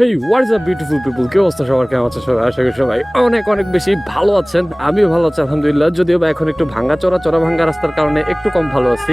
Hey what's up beautiful people কে অবস্থা সবার? কেমন আছে সবাই? আশা করি সবাই অনেক অনেক বেশি ভালো আছেন। আমিও ভালো আছি, আলহামদুলিল্লাহ। যদিও বা এখন একটু ভাঙ্গা চড়া চড়া ভাঙ্গা রাস্তার কারণে একটু কম ভালো আছি।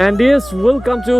And yes welcome to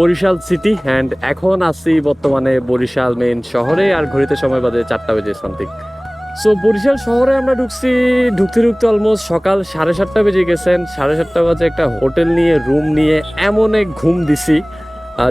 Barishal city and এখন আছি বর্তমানে বরিশাল মেইন শহরে, আর ঘড়িতে সময় বাজে চারটা বেজে সামথিং সো বরিশাল শহরে আমরা ঢুকছি, ঢুকতে ঢুকতে অলমোস্ট সকাল সাড়ে সাতটা বেজে গেছেন। সাড়ে সাতটা বাজে একটা হোটেল নিয়ে রুম নিয়ে এমন এক ঘুম দিছি।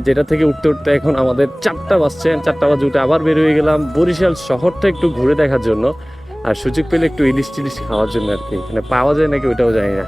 যেটা থেকে উঠতে উঠতে এখন আমাদের চারটা বাজছে, চারটা বাজে উঠে আবার বের হয়ে গেলাম বরিশাল শহরটা একটু ঘুরে দেখার জন্য। আর সুযোগ পেলে একটু ইলিশ টিলিশ খাওয়ার জন্য আর কি মানে পাওয়া যায় নাকি ওটাও জানি না।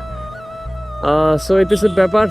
সো এটিসের ব্যাপার।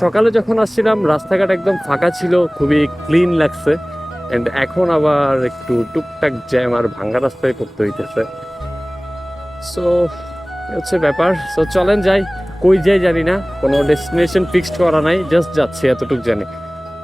সকালে যখন আসছিলাম, রাস্তাঘাট একদম ফাঁকা ছিল, খুবই ক্লিন লাগছে। অ্যান্ড এখন আবার একটু টুকটাক জ্যাম আর ভাঙ্গা রাস্তায় করতে হইতেছে। সো হচ্ছে ব্যাপার। সো চলেন যাই। কই যাই জানি না। কোনো ডেস্টিনেশন ফিক্সড করা নাই। জাস্ট যাচ্ছি, এতটুকু জানি।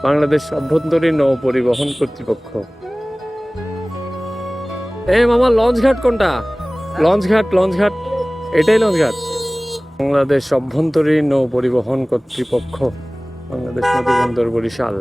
বাংলাদেশ অভ্যন্তরীণ নৌ পরিবহন কর্তৃপক্ষ। এ মামা লঞ্চ ঘাট কোনটা? লঞ্চ ঘাট লঞ্চ ঘাট। এটাই লঞ্চ ঘাট। বাংলাদেশ অভ্যন্তরীণ নৌ পরিবহন কর্তৃপক্ষ বাংলাদেশ নদী বন্দর বরিশাল।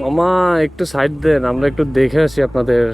মামা একটু সাইড দেন আমরা একটু দেখে আসি আপনাদের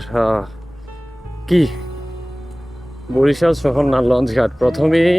কি? বরিশাল শহর না লঞ্চ ঘাট? প্রথমেই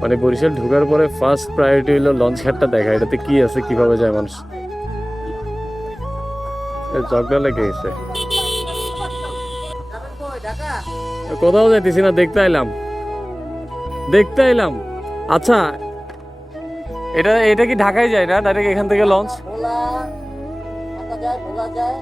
মানে বরিশাল ঢুকার পরে ফার্স্ট প্রায়োরিটি হলো লঞ্চ ঘাটটা দেখা, এটাতে কি আছে, কীভাবে যায় মানুষ? লেগে গেছে। কোথাও যাইতেছি না, দেখতে এলাম দেখতে এলাম আচ্ছা এটা এটা কি ঢাকায় যায় না? ডাইরেক্ট এখান থেকে লঞ্চ যায় যায় যায়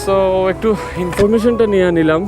সো একটু ইনফরমেশনটা নিয়ে নিলাম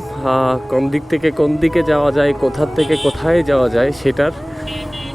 কোন দিক থেকে কোন দিকে যাওয়া যায়, কোথার থেকে কোথায় যাওয়া যায় সেটার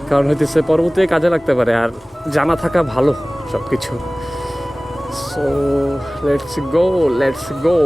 কারণ হইতেছে পরবর্তীতে কাজে লাগতে পারে আর জানা থাকা ভালো সব কিছু so let's go let's go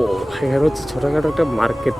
এখানে হচ্ছে ছোটোখাটো একটা মার্কেট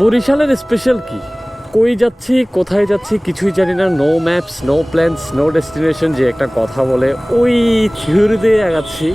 বরিশালের স্পেশাল কি? কই যাচ্ছি, কোথায় যাচ্ছি কিছুই জানি না। No maps no plans no destination যে একটা কথা বলে, ওই থিওরি দিয়ে আগাচ্ছি।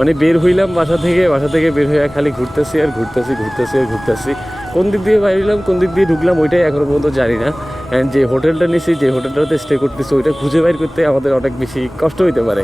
মানে বের হইলাম বাসা থেকে বাসা থেকে বের হয়ে খালি ঘুরতেছি আর ঘুরতেছি ঘুরতেছি আর ঘুরতেছি। কোন দিক দিয়ে বাইর হইলাম, কোন দিক দিয়ে ঢুকলাম, ওইটাই এখনও পর্যন্ত জানি না। অ্যান্ড যে হোটেলটা নিছি, যে হোটেলটাতে স্টে করতেছি, ওইটা খুঁজে বাইর করতে আমাদের অনেক বেশি কষ্ট হইতে পারে।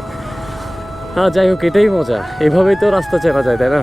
হ্যাঁ যাই হোক, এটাই মজা। এভাবেই তো রাস্তা চেনা যায়, তাই না?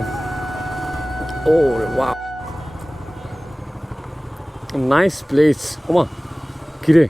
ও ওয়া নাইস প্লেস ওমা, কিরে?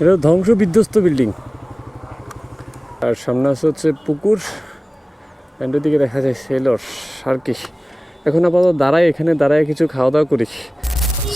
এটা ধ্বংস বিধ্বস্ত বিল্ডিং। আর সামনে আছে হচ্ছে পুকুর। অ্যান্ড দিকে দেখা যায় সেলর আর কি এখন আপাতত দাঁড়ায় এখানে দাঁড়ায় কিছু খাওয়া দাওয়া করি।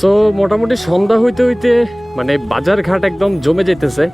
সো মোটামুটি সন্ধ্যা হইতে হইতে মানে বাজার ঘাট একদম জমে যেতেছে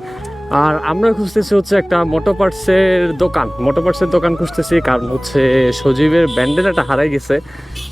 আর আমরা খুঁজতেছি হচ্ছে একটা মোটো পার্টসের দোকান। মোটো পার্টসের দোকান খুঁজতেছি, কারণ হচ্ছে সজীবের ব্যান্ডেনাটা হারাই গেছে।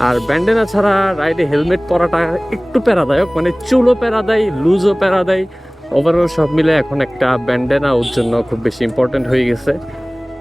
আর ব্যান্ডেনা ছাড়া রাইডে হেলমেট পরাটা একটু প্যারাদায়ক মানে চুলও প্যারা দেয় লুজও প্যারা দেয় ওভারঅল সব মিলে এখন একটা ব্যান্ডেনা ওর জন্য খুব বেশি ইম্পর্টেন্ট হয়ে গেছে।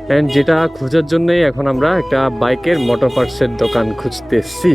অ্যান্ড যেটা খোঁজার জন্যই এখন আমরা একটা বাইকের মোটর পার্টসের দোকান খুঁজতেছি।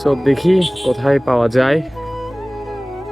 সো দেখি কোথায় পাওয়া যায়।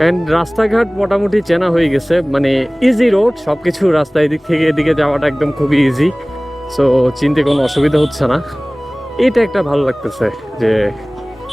অ্যান্ড রাস্তাঘাট মোটামুটি চেনা হয়ে গেছে। মানে ইজি রোড সব কিছু রাস্তা এদিক থেকে এদিকে যাওয়াটা একদম খুবই ইজি সো চিনতে কোনো অসুবিধা হচ্ছে না। এটা একটা ভালো লাগতেছে যে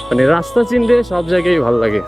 মানে রাস্তা চিনতে সব জায়গায় ভালো লাগে।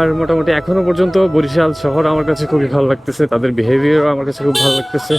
আর মোটামুটি এখনও পর্যন্ত বরিশাল শহর আমার কাছে খুবই ভালো লাগতেছে। তাদের বিহেভিয়ারও আমার কাছে খুব ভালো লাগতেছে।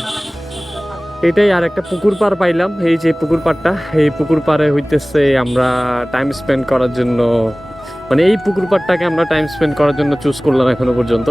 এটাই আর একটা পুকুর পাড় পাইলাম। এই যে পুকুর পাড়টা, এই পুকুর পাড়ে হইতেছে আমরা টাইম স্পেন্ড করার জন্য মানে এই পুকুর পাড়টাকে আমরা টাইম স্পেন্ড করার জন্য চুজ করলাম এখনও পর্যন্ত।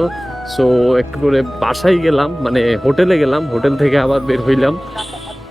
সো একটু করে বাসায় গেলাম মানে হোটেলে গেলাম হোটেল থেকে আবার বের হইলাম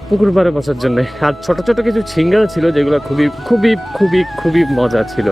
পুকুর পাড়ে বসার জন্য। আর ছোট ছোট কিছু সিঙ্গারা ছিল যেগুলো খুবই খুবই খুবই খুবই মজা ছিল।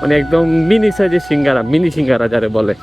মানে একদম মিনি সাইজের সিঙ্গারা মিনি সিঙ্গারা যারে বলে।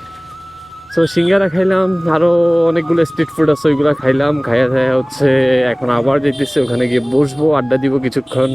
সো সিঙ্গারা খাইলাম আরও অনেকগুলো স্ট্রিট ফুড আছে, ওইগুলো খাইলাম, খাইয়া খাইয়া হচ্ছে এখন আবার যেতেছি, ওখানে গিয়ে বসবো, আড্ডা দিব কিছুক্ষণ।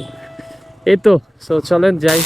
এই তো সো চলেন, যাই।